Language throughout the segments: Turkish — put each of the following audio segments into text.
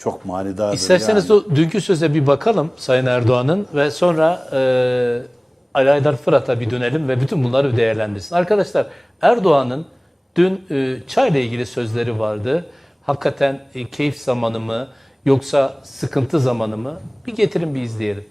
çok manidardır. İsterseniz yani. o dünkü söze bir bakalım Sayın Erdoğan'ın ve sonra e, Ali Aydar Fırat'a bir dönelim ve bütün bunları bir değerlendirsin. Arkadaşlar Erdoğan'ın dün e, çayla ilgili sözleri vardı. Hakikaten e, keyif zamanı mı yoksa sıkıntı zamanı mı? Bir getirin bir izleyelim.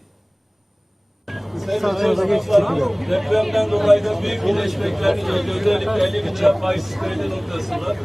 Depremden dolayı da büyük birleşmekler oldu. Özellikle 50 bin lira faizsiz kredi noktasında.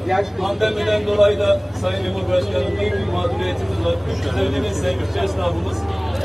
Pandemiden dolayı da Sayın Cumhurbaşkanım büyük mağduriyetimiz var. 350 bin sevgili esnafımız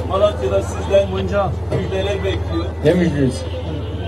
Malatya'da sizden müjdeler bekliyor. Ne müjdesi?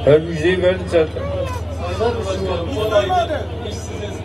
Her müjdeyi verdik zaten. Sayın Cumhurbaşkanım son aydır işsiziz.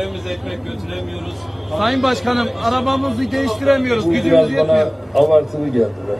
Evimize ekmek götüremiyoruz. Sayın Başkanım arabamızı değiştiremiyoruz. Bu Gücümüz biraz bana yetmiyor. abartılı geldi be.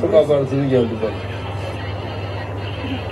Çok abartılı geldi bana.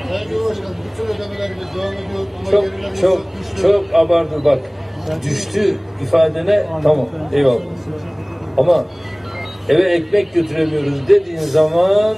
Sayın Cumhurbaşkanım bütün ödemelerimiz devam ediyor ama Çok çok çok abartı bak. Düştü ifadene tamam eyvallah. Ama eve ekmek götüremiyoruz dediğin zaman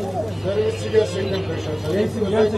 gerçekten.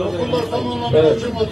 Okullar Evet. açılmadı.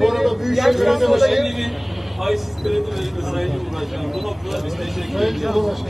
Bu arada Büyükşehir Belediye Sonra Başkanı 50 bin faizsiz kredi verildi Sayın Cumhurbaşkanım. Bu noktada biz teşekkür ediyoruz.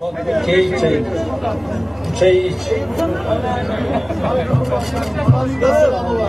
Cumhurbaşkanı. çay çay. Çay iç.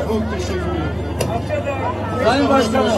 Çok teşekkür ederim. Sayın Başkanım.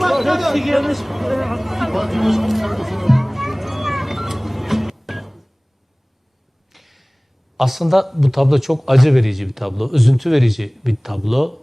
Parti Başkanı saygısını Aslında bu tablo çok acı verici bir tablo, üzüntü verici bir tablo.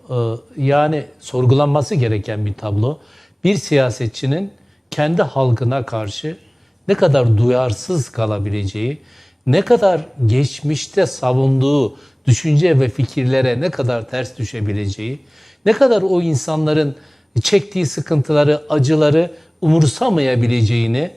Ee, Yani sorgulanması gereken bir tablo. Bir siyasetçinin kendi halkına karşı ne kadar duyarsız kalabileceği, ne kadar geçmişte savunduğu düşünce ve fikirlere ne kadar ters düşebileceği, ne kadar o insanların çektiği sıkıntıları, acıları umursamayabileceğini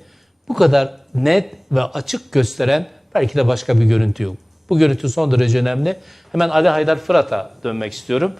bu kadar net ve açık gösteren belki de başka bir görüntü yok. Bu görüntü son derece önemli. Hemen Ali Haydar Fırat'a dönmek istiyorum.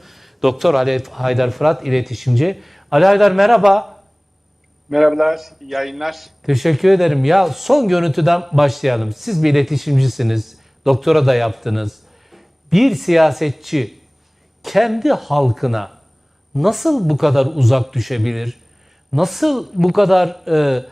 Doktor Ali Haydar Fırat iletişimci. Ali Haydar merhaba. Merhabalar, iyi yayınlar. Teşekkür ederim. Ya son görüntüden başlayalım. Siz bir iletişimcisiniz. Doktora da yaptınız. Bir siyasetçi kendi halkına nasıl bu kadar uzak düşebilir? Nasıl bu kadar e,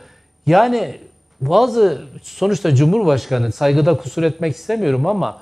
yani bazı sonuçta Cumhurbaşkanı saygıda kusur etmek istemiyorum ama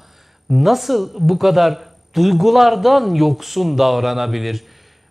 nasıl bu kadar duygulardan yoksun davranabilir?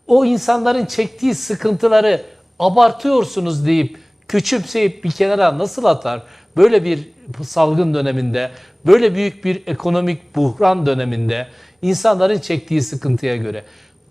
O insanların çektiği sıkıntıları abartıyorsunuz deyip küçümseyip bir kenara nasıl atar? Böyle bir salgın döneminde, böyle büyük bir ekonomik buhran döneminde insanların çektiği sıkıntıya göre.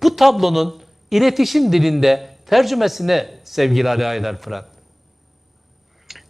Bu tablonun iletişim dilinde tercümesine sevgili Ali Aydar Fırat.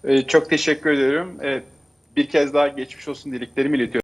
Ee, çok teşekkür ediyorum. Bir kez daha geçmiş olsun dileklerimi iletiyorum.